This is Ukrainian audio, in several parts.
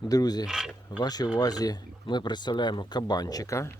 Друзі, вашій увазі ми представляємо кабанчика.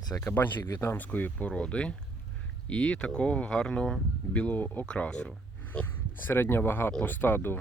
Це кабанчик в'єтнамської породи і такого гарного білого окрасу. Середня вага по стаду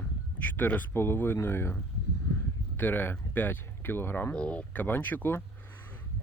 4,5-5 кг. Кабанчику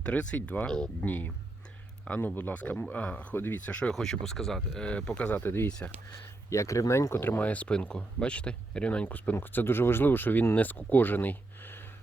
32 дні. А ну, будь ласка, а, дивіться, що я хочу посказати, е, показати. Дивіться, як рівненько тримає спинку. Бачите? Рівненьку спинку. Це дуже важливо, що він не скукожений.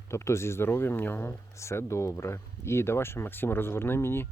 Тобто зі здоров'ям в нього все добре. І давай ще, Максим, розгорни мені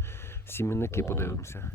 сімінники, подивимося.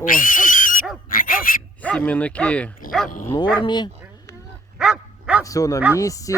О, сімінники в нормі. Все на місці.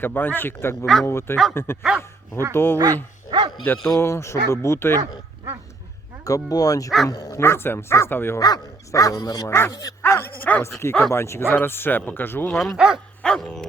Кабанчик, так би мовити, готовий для того, щоб бути кабанчиком. Кнурцем. Все, став його. Став його нормально. Ось такий кабанчик. Зараз ще покажу вам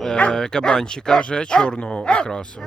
е, кабанчика вже чорного окрасу.